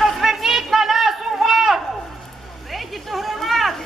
Розверніть на нас увагу! Вийдіть до громади!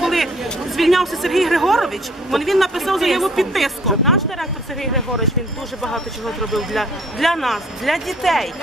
Коли звільнявся Сергій Григорович, він, написав заяву підписку. Наш директор Сергій Григорович він дуже багато чого зробив для, для нас, для дітей.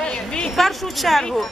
В першу чергу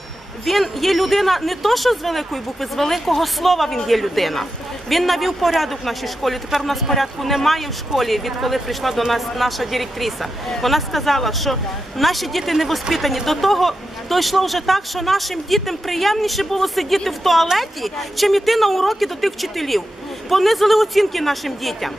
він є людина не то, що з великої букви, з великого слова він є людина. Він навів порядок в нашій школі. Тепер у нас порядку немає в школі, відколи прийшла до нас наша директриса. Вона сказала, що наші діти не воспитані. До того дійшло вже так, що нашим дітям приємніше було сидіти в туалеті, чим іти на уроки до тих вчителів. Понизили оцінки нашим дітям.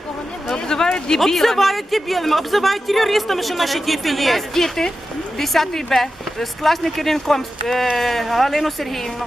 Обзивають дебілами. Обзивають дебілами, обзивають терористами, що наші діти У є. нас діти 10 Б з класним керівником е, Галину Сергіївну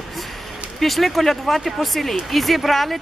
пішли колядувати по селі і зібрали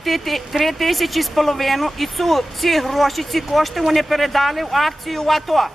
три тисячі з половину. І цю, ці гроші, ці кошти вони передали в акцію в АТО.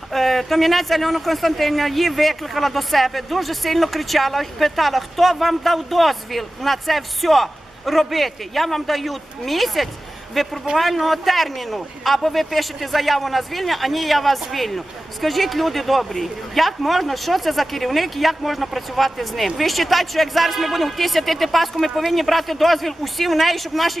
Е, Томінець Альона Константинівна її викликала до себе, дуже сильно кричала питала, хто вам дав дозвіл на це все робити. Я вам даю місяць випробувального терміну, або ви пишете заяву на звільнення, а ні, я вас звільню. Скажіть, люди добрі, як можна, що це за керівник і як можна працювати з ним? Ви вважаєте, що як зараз ми будемо йти святити Пасху, ми повинні брати дозвіл усі в неї, щоб наші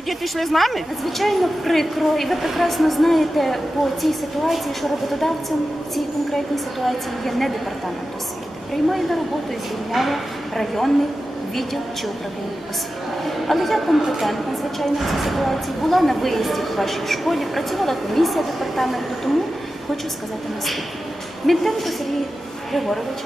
діти йшли з нами? Надзвичайно прикро, і ви прекрасно знаєте по цій ситуації, що роботодавцем в цій конкретній ситуації є не департамент освіти. Приймає на роботу і звільняє районний відділ чи управління освіти. Але я компетентна, звичайно, в цій ситуації була на виїзді у вашій школі, працювала комісія департаменту, тому хочу сказати наступне. Мінтенко Сергій Григорович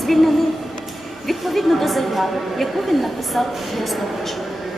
звільнений відповідно до заяви, яку він написав листопач.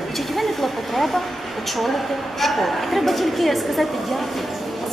Значить, виникла потреба очолити школу. І треба тільки сказати дякую,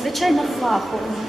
звичайно, фаховому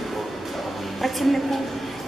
працівнику.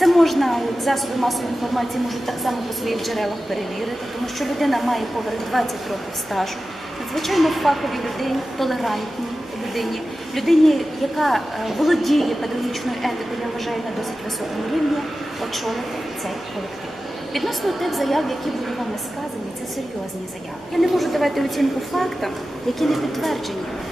Це можна засоби масової інформації можуть так само по своїх джерелах перевірити, тому що людина має поверх 20 років стажу. Надзвичайно фаховій людині, толерантній людині, людині, яка е, володіє педагогічною етикою, я вважаю, на досить високому рівні, очолити цей колектив. Відносно тих заяв, які були вами сказані, це серйозні заяви. Я не можу давати оцінку фактам, які не підтверджені.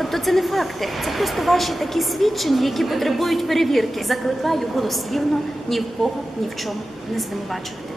Тобто це не факти, це просто ваші такі свідчення, які потребують перевірки. Закликаю голослівно ні в кого, ні в чому не звинувачувати.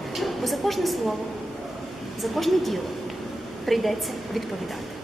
Бо за кожне слово, за кожне діло прийдеться відповідати.